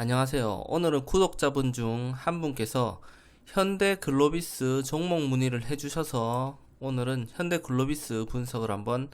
안녕하세요. 오늘은 구독자분 중 한 분께서 현대 글로비스 종목 문의를 해주셔서 오늘은 현대 글로비스 분석을 한번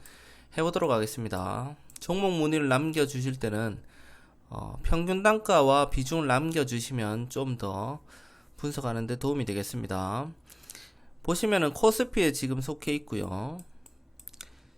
해보도록 하겠습니다. 종목 문의를 남겨주실 때는 어, 평균 단가와 비중을 남겨주시면 좀 더 분석하는데 도움이 되겠습니다. 보시면은 코스피에 지금 속해 있고요.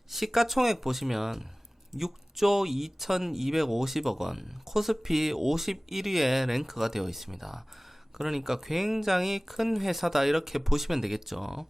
시가총액 보시면 6조 2250억 원, 코스피 51위에 랭크가 되어 있습니다. 그러니까 굉장히 큰 회사다 이렇게 보시면 되겠죠.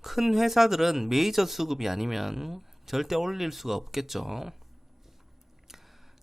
큰 회사들은 메이저 수급이 아니면 절대 올릴 수가 없겠죠.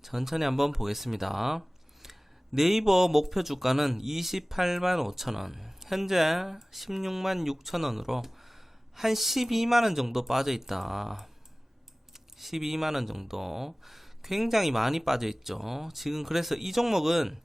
천천히 한번 보겠습니다. 네이버 목표 주가는 28만 5천원, 현재 16만 6천원으로 한 12만원 정도 빠져 있다. 12만원 정도. 굉장히 많이 빠져 있죠. 지금 그래서 이 종목은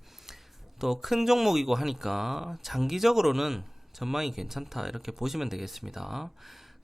또 큰 종목이고 하니까 장기적으로는 전망이 괜찮다. 이렇게 보시면 되겠습니다.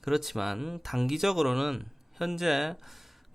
그렇지만 단기적으로는 현재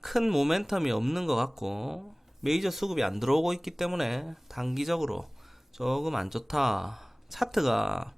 큰 모멘텀이 없는 것 같고 메이저 수급이 안 들어오고 있기 때문에 단기적으로 조금 안 좋다. 차트가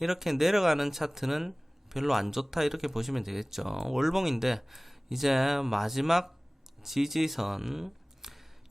이렇게 내려가는 차트는 별로 안 좋다 이렇게 보시면 되겠죠. 월봉인데 이제 마지막 지지선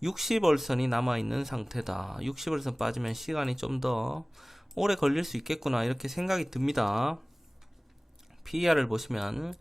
60월선이 남아있는 상태다. 60월선 빠지면 시간이 좀 더 오래 걸릴 수 있겠구나 이렇게 생각이 듭니다. PER을 보시면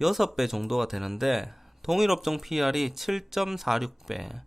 6배 정도가 되는데 동일 업종 PER이 7.46배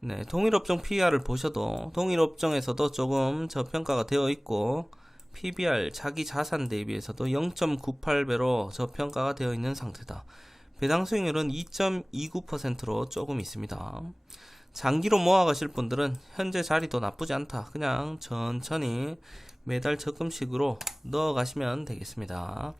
네, 동일 업종 PER을 보셔도 동일 업종에서도 조금 저평가가 되어 있고 PBR 자기 자산 대비해서도 0.98배로 저평가가 되어 있는 상태다. 배당 수익률은 2.29%로 조금 있습니다. 장기로 모아가실 분들은 현재 자리도 나쁘지 않다. 그냥 천천히 매달 적금식으로 넣어가시면 되겠습니다.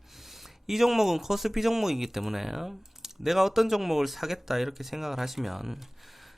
이 종목은 코스피 종목이기 때문에 내가 어떤 종목을 사겠다 이렇게 생각을 하시면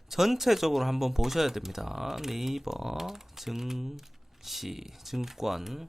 전체적으로 한번 보셔야 됩니다. 네이버 증시 증권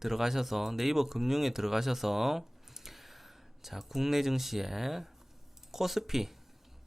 들어가셔서 네이버 금융에 들어가셔서 자 국내 증시에 코스피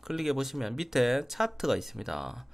클릭해 보시면 밑에 차트가 있습니다.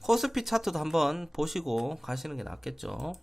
코스피 차트도 한번 보시고 가시는 게 낫겠죠.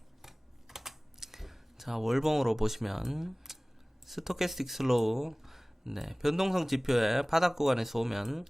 자 월봉으로 보시면 스토캐스틱 슬로우 네, 변동성 지표의 바닥 구간에서 오면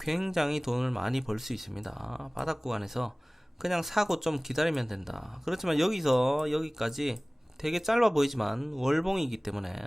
굉장히 돈을 많이 벌 수 있습니다. 바닥 구간에서 그냥 사고 좀 기다리면 된다. 그렇지만 여기서 여기까지 되게 짧아 보이지만 월봉이기 때문에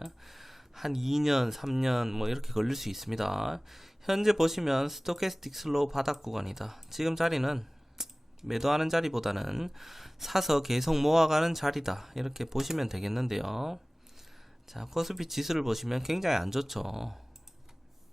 한 2년, 3년 뭐 이렇게 걸릴 수 있습니다. 현재 보시면 스토캐스틱 슬로우 바닥 구간이다. 지금 자리는 매도하는 자리보다는 사서 계속 모아가는 자리다. 이렇게 보시면 되겠는데요. 자, 코스피 지수를 보시면 굉장히 안 좋죠.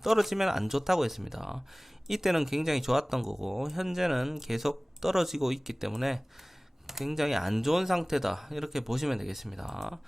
떨어지면 안 좋다고 했습니다. 이때는 굉장히 좋았던 거고 현재는 계속 떨어지고 있기 때문에 굉장히 안 좋은 상태다. 이렇게 보시면 되겠습니다.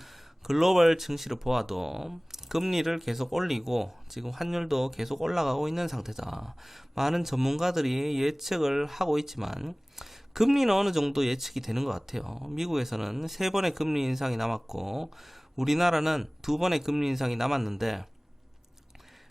글로벌 증시를 보아도 금리를 계속 올리고 지금 환율도 계속 올라가고 있는 상태다. 많은 전문가들이 예측을 하고 있지만 금리는 어느 정도 예측이 되는 것 같아요. 미국에서는 세 번의 금리 인상이 남았고 우리나라는 두 번의 금리 인상이 남았는데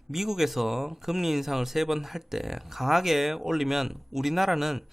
미국에서 금리 인상을 세 번 할 때 강하게 올리면 우리나라는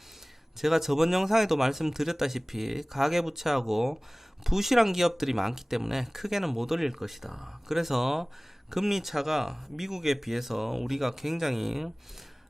제가 저번 영상에도 말씀드렸다시피 가계부채하고 부실한 기업들이 많기 때문에 크게는 못 올릴 것이다. 그래서 금리 차가 미국에 비해서 우리가 굉장히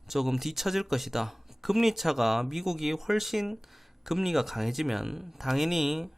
조금 뒤처질 것이다. 금리 차가 미국이 훨씬 금리가 강해지면 당연히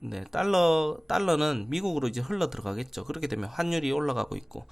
네, 달러 달러는 미국으로 이제 흘러 들어가겠죠. 그렇게 되면 환율이 올라가고 있고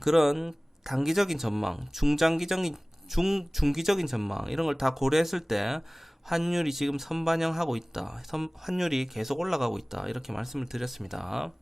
그런 단기적인 전망, 중장기적인 중 중기적인 전망 이런 걸 다 고려했을 때 환율이 지금 선반영하고 있다. 선, 환율이 계속 올라가고 있다. 이렇게 말씀을 드렸습니다.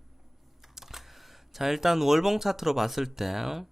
자, 일단 월봉 차트로 봤을 때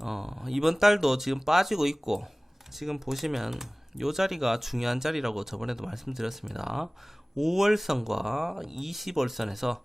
어, 이번 달도 지금 빠지고 있고 지금 보시면 요 자리가 중요한 자리라고 저번에도 말씀드렸습니다. 5월선과 20월선에서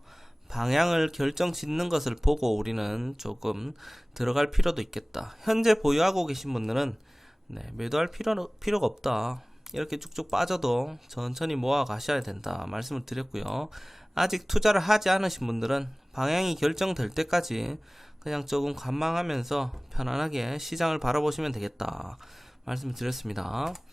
방향을 결정 짓는 것을 보고 우리는 조금 들어갈 필요도 있겠다. 현재 보유하고 계신 분들은 네, 매도할 필요, 필요가 없다. 이렇게 쭉쭉 빠져도 천천히 모아 가셔야 된다. 말씀을 드렸고요. 아직 투자를 하지 않으신 분들은 방향이 결정될 때까지 그냥 조금 관망하면서 편안하게 시장을 바라보시면 되겠다. 말씀을 드렸습니다.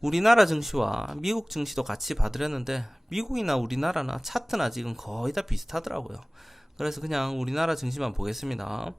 우리나라 증시와 미국 증시도 같이 받으려는데 미국이나 우리나라나 차트나 지금 거의 다 비슷하더라고요. 그래서 그냥 우리나라 증시만 보겠습니다.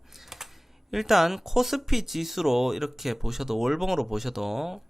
일단 코스피 지수로 이렇게 보셔도 월봉으로 보셔도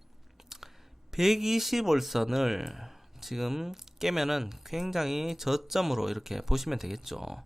120월선을 지금 깨면은 굉장히 저점으로 이렇게 보시면 되겠죠.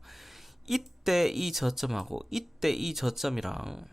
이때 이 저점하고 이때 이 저점이랑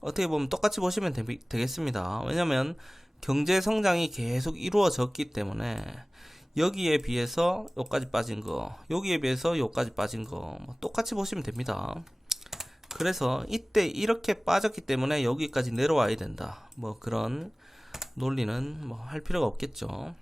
어떻게 보면 똑같이 보시면 되, 겠습니다 왜냐면 경제 성장이 계속 이루어졌기 때문에 여기에 비해서 여기까지 빠진 거, 여기에 비해서 여기까지 빠진 거 뭐 똑같이 보시면 됩니다. 그래서 이때 이렇게 빠졌기 때문에 여기까지 내려와야 된다. 뭐 그런 논리는 뭐 할 필요가 없겠죠.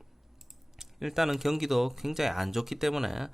일단은 경기도 굉장히 안 좋기 때문에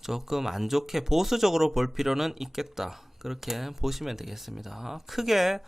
조금 안 좋게 보수적으로 볼 필요는 있겠다. 그렇게 보시면 되겠습니다. 크게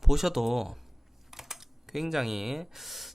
보셔도 굉장히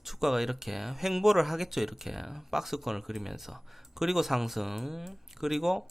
주가가 이렇게 횡보를 하겠죠. 이렇게 박스권을 그리면서 그리고 상승 그리고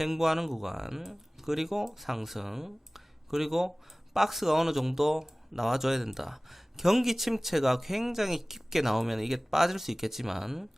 횡보하는 구간 그리고 상승 그리고 박스가 어느 정도 나와줘야 된다. 경기 침체가 굉장히 깊게 나오면 이게 빠질 수 있겠지만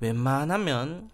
웬만하면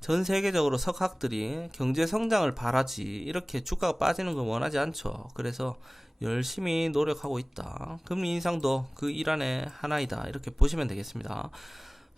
전 세계적으로 석학들이 경제 성장을 바라지 이렇게 주가가 빠지는 건 원하지 않죠. 그래서 열심히 노력하고 있다. 금리 인상도 그 일환의 하나이다. 이렇게 보시면 되겠습니다.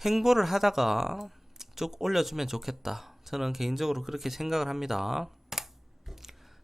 행보를 하다가 쭉 올려주면 좋겠다. 저는 개인적으로 그렇게 생각을 합니다.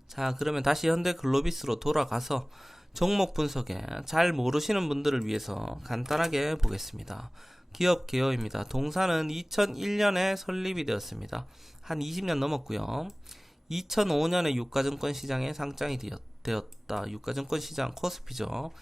자, 그러면 다시 현대 글로비스로 돌아가서 종목 분석에 잘 모르시는 분들을 위해서 간단하게 보겠습니다. 기업 개요입니다. 동사는 2001년에 설립이 되었습니다. 한 20년 넘었고요. 2005년에 유가증권 시장에 상장이 되었다. 유가증권 시장 코스피죠.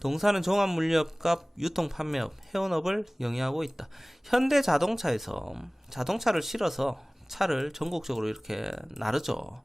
동사는 종합물류업과 유통판매업, 해운업을 영위하고 있다. 현대자동차에서 자동차를 실어서 차를 전국적으로 이렇게 나르죠.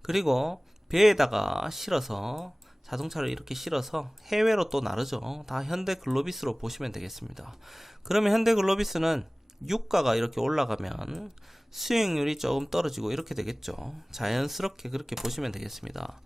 그리고 배에다가 실어서 자동차를 이렇게 실어서 해외로 또 나르죠. 다 현대 글로비스로 보시면 되겠습니다. 그러면 현대 글로비스는 유가가 이렇게 올라가면 수익률이 조금 떨어지고 이렇게 되겠죠. 자연스럽게 그렇게 보시면 되겠습니다.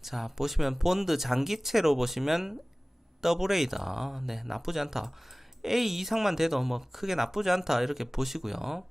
자, 보시면 본드 장기채로 보시면 더블A다. 네, 나쁘지 않다. A 이상만 돼도 뭐 크게 나쁘지 않다. 이렇게 보시고요.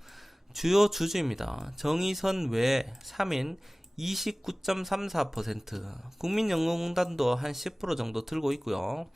주요 주주입니다. 정의선 외 3인 29.34% 국민연금공단도 한 10% 정도 들고 있고요.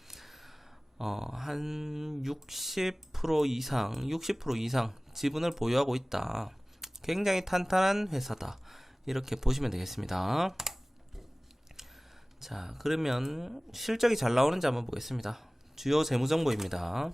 어, 한 60% 이상, 60% 이상 지분을 보유하고 있다. 굉장히 탄탄한 회사다. 이렇게 보시면 되겠습니다. 자, 그러면 실적이 잘 나오는지 한번 보겠습니다. 주요 재무정보입니다.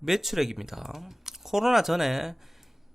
매출액입니다. 코로나 전에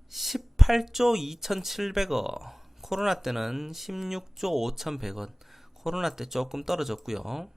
18조 2,700억, 코로나 때는 16조 5,100원, 코로나 때 조금 떨어졌고요.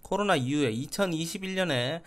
코로나 이후에 2021년에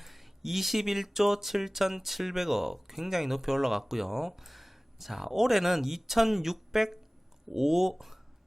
21조 7,700억 굉장히 높이 올라갔고요. 자, 올해는 2,605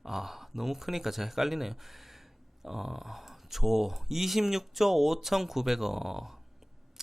아, 너무 크니까 제가 헷갈리네요. 어, 조 26조 5,900억.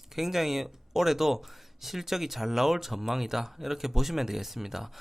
굉장히 올해도 실적이 잘 나올 전망이다. 이렇게 보시면 되겠습니다.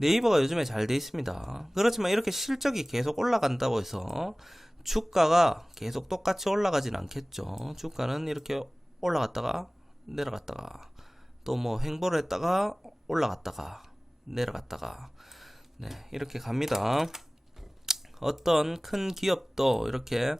네이버가 요즘에 잘 돼 있습니다. 그렇지만 이렇게 실적이 계속 올라간다고 해서 주가가 계속 똑같이 올라가진 않겠죠. 주가는 이렇게 올라갔다가 내려갔다가 또 뭐 횡보를 했다가 올라갔다가 내려갔다가 네, 이렇게 갑니다. 어떤 큰 기업도 이렇게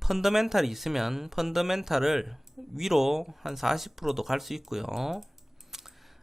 펀더멘탈이 있으면 펀더멘탈을 위로 한 40%도 갈 수 있고요.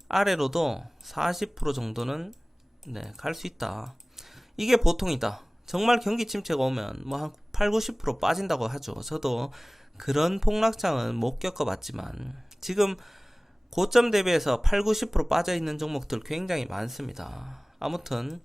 아래로도 40% 정도는 네, 갈 수 있다. 이게 보통이다. 정말 경기 침체가 오면 뭐 한 8, 90% 빠진다고 하죠. 저도 그런 폭락장은 못 겪어봤지만 지금 고점 대비해서 8, 90% 빠져 있는 종목들 굉장히 많습니다. 아무튼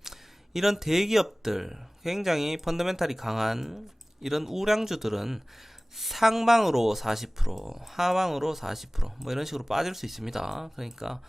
이런 대기업들 굉장히 펀더멘탈이 강한 이런 우량주들은 상방으로 40%, 하방으로 40%뭐 이런 식으로 빠질 수 있습니다. 그러니까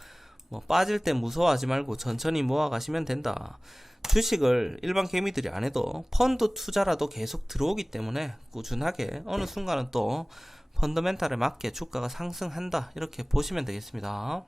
뭐 빠질 때 무서워하지 말고 천천히 모아 가시면 된다. 주식을 일반 개미들이 안 해도 펀드 투자라도 계속 들어오기 때문에 꾸준하게 어느 순간은 또 펀더멘탈에 맞게 주가가 상승한다 이렇게 보시면 되겠습니다.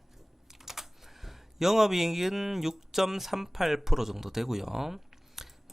영업이익은 6.38% 정도 되고요.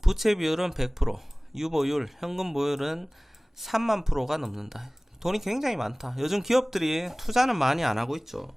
부채 비율은 100%, 유보율, 현금 보율은 3만 프로가 넘는다. 돈이 굉장히 많다. 요즘 기업들이 투자는 많이 안 하고 있죠.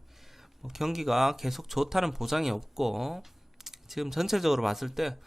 뭐 경기가 계속 좋다는 보장이 없고 지금 전체적으로 봤을 때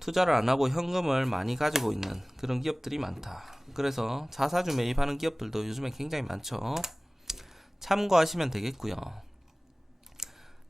투자를 안 하고 현금을 많이 가지고 있는 그런 기업들이 많다. 그래서 자사주 매입하는 기업들도 요즘에 굉장히 많죠. 참고하시면 되겠고요.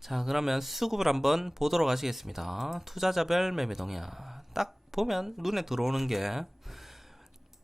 자, 그러면 수급을 한번 보도록 하시겠습니다. 투자자별 매매 동향. 딱 보면 눈에 들어오는 게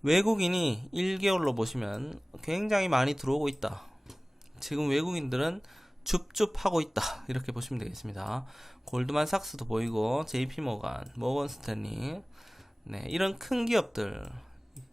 외국인이 1개월로 보시면 굉장히 많이 들어오고 있다. 지금 외국인들은 줍줍하고 있다. 이렇게 보시면 되겠습니다. 골드만삭스도 보이고 JP 모간, 모건 스탠리. 네, 이런 큰 기업들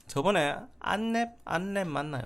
저번에 안랩 안랩 맞나요?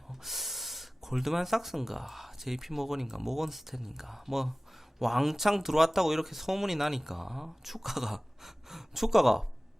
골드만삭스인가 JP 모건인가 모건 스탠리인가 뭐 왕창 들어왔다고 이렇게 소문이 나니까 주가가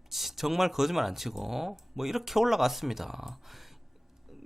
지- 정말 거짓말 안 치고 뭐 이렇게 올라갔습니다.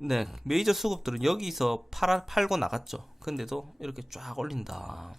네, 메이저 수급들은 여기서 팔아, 팔고 나갔죠. 근데도 이렇게 쫙 올린다.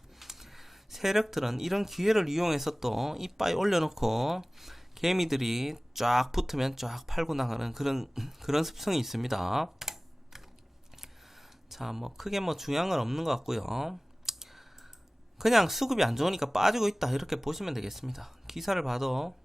세력들은 이런 기회를 이용해서 또 이빠이 올려놓고 개미들이 쫙 붙으면 쫙 팔고 나가는 그런 그런 습성이 있습니다. 자, 뭐 크게 뭐 중요한 건 없는 것 같고요. 그냥 수급이 안 좋으니까 빠지고 있다 이렇게 보시면 되겠습니다. 기사를 봐도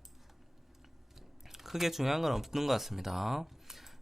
크게 중요한 건 없는 것 같습니다.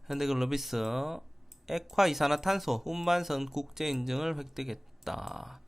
현대글로비스 액화 이산화탄소 운반선 국제 인증을 획득했다.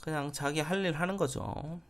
그냥 자기 할 일 하는 거죠.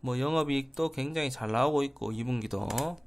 뭐 영업이익도 굉장히 잘 나오고 있고 2분기도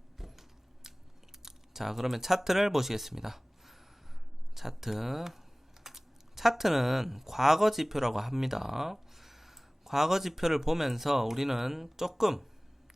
자 그러면 차트를 보시겠습니다. 차트 차트는 과거 지표라고 합니다. 과거 지표를 보면서 우리는 조금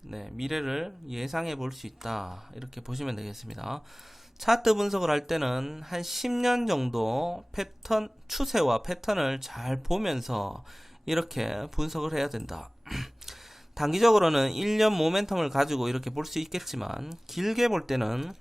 네, 미래를 예상해 볼 수 있다. 이렇게 보시면 되겠습니다. 차트 분석을 할 때는 한 10년 정도 패턴, 추세와 패턴을 잘 보면서 이렇게 분석을 해야 된다. 단기적으로는 1년 모멘텀을 가지고 이렇게 볼 수 있겠지만, 길게 볼 때는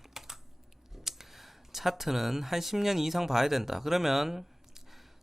차트는 한 10년 이상 봐야 된다. 그러면,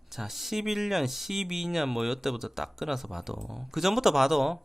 자, 11년, 12년 뭐 요때부터 딱 끊어서 봐도, 그 전부터 봐도,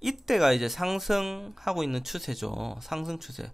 이때가 이제 상승하고 있는 추세죠. 상승 추세.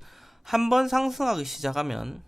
한 번 상승하기 시작하면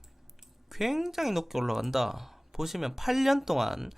굉장히 높게 올라간다. 보시면 8년 동안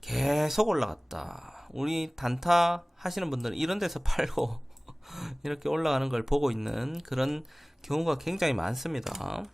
계속 올라갔다. 우리 단타 하시는 분들은 이런 데서 팔고 이렇게 올라가는 걸 보고 있는 그런 경우가 굉장히 많습니다.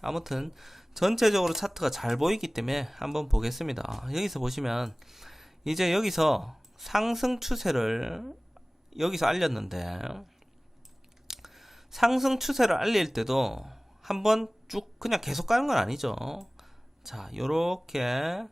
아무튼 전체적으로 차트가 잘 보이기 때문에 한번 보겠습니다. 여기서 보시면 이제 여기서 상승 추세를 여기서 알렸는데 상승 추세를 알릴 때도 한번 쭉 그냥 계속 가는 건 아니죠. 자, 요렇게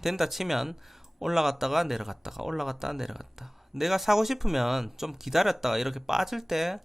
된다 치면 올라갔다가 내려갔다가 올라갔다가 내려갔다. 내가 사고 싶으면 좀 기다렸다가 이렇게 빠질 때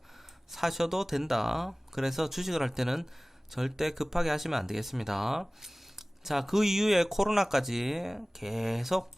사셔도 된다. 그래서 주식을 할 때는 절대 급하게 하시면 안 되겠습니다. 자, 그 이후에 코로나까지 계속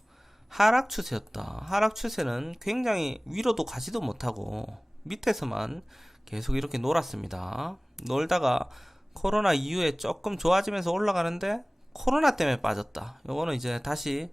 하락 추세였다. 하락 추세는 굉장히 위로도 가지도 못하고 밑에서만 계속 이렇게 놀았습니다. 놀다가 코로나 이후에 조금 좋아지면서 올라가는데 코로나 때문에 빠졌다. 요거는 이제 다시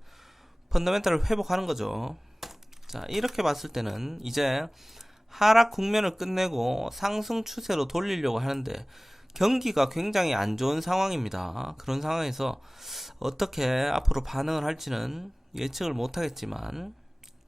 펀더멘탈을 회복하는 거죠. 자, 이렇게 봤을 때는 이제 하락 국면을 끝내고 상승 추세로 돌리려고 하는데 경기가 굉장히 안 좋은 상황입니다. 그런 상황에서 어떻게 앞으로 반응을 할지는 예측을 못 하겠지만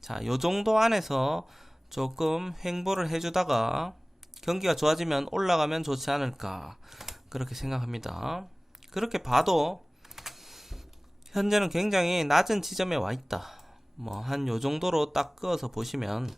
자, 요 정도 안에서 조금 횡보를 해주다가 경기가 좋아지면 올라가면 좋지 않을까 그렇게 생각합니다. 그렇게 봐도 현재는 굉장히 낮은 지점에 와 있다. 뭐 한 요 정도로 딱 그어서 보시면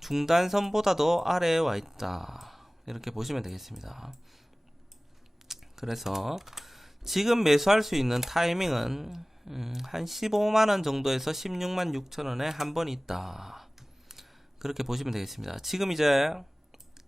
중단선보다도 아래에 와 있다. 이렇게 보시면 되겠습니다. 그래서 지금 매수할 수 있는 타이밍은 음, 한 15만원 정도에서 16만 6천원에 한 번 있다. 그렇게 보시면 되겠습니다. 지금 이제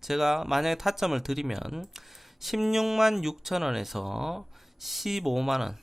제가 만약에 타점을 드리면 16만 6천원에서 15만원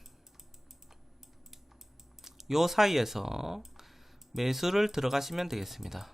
요 사이에서 매수를 들어가시면 되겠습니다.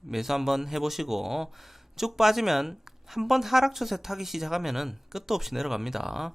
매수 한번 해보시고 쭉 빠지면 한번 하락 추세 타기 시작하면은 끝도 없이 내려갑니다.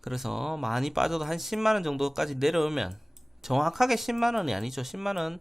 그래서 많이 빠져도 한 10만원 정도까지 내려오면 정확하게 10만원이 아니죠. 10만원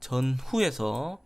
전후에서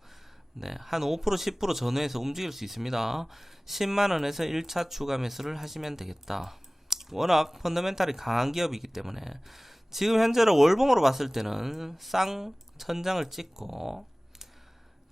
네, 한 5% 10% 전후에서 움직일 수 있습니다. 10만원에서 1차 추가 매수를 하시면 되겠다. 워낙 펀더멘탈이 강한 기업이기 때문에 지금 현재로 월봉으로 봤을 때는 쌍 천장을 찍고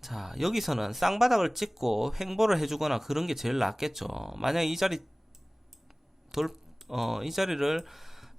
자 여기서는 쌍바닥을 찍고 횡보를 해주거나 그런 게 제일 낫겠죠 만약 이 자리 돌, 어, 이 자리를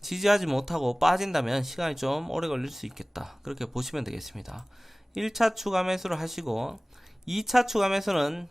지지하지 못하고 빠진다면 시간이 좀 오래 걸릴 수 있겠다 그렇게 보시면 되겠습니다 1차 추가 매수를 하시고 2차 추가 매수는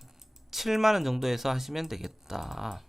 7만원 정도에서 하시면 되겠다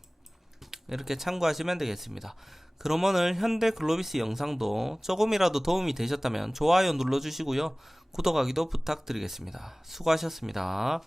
이렇게 참고하시면 되겠습니다 그럼 오늘 현대 글로비스 영상도 조금이라도 도움이 되셨다면 좋아요 눌러주시고요. 구독하기도 부탁드리겠습니다. 수고하셨습니다.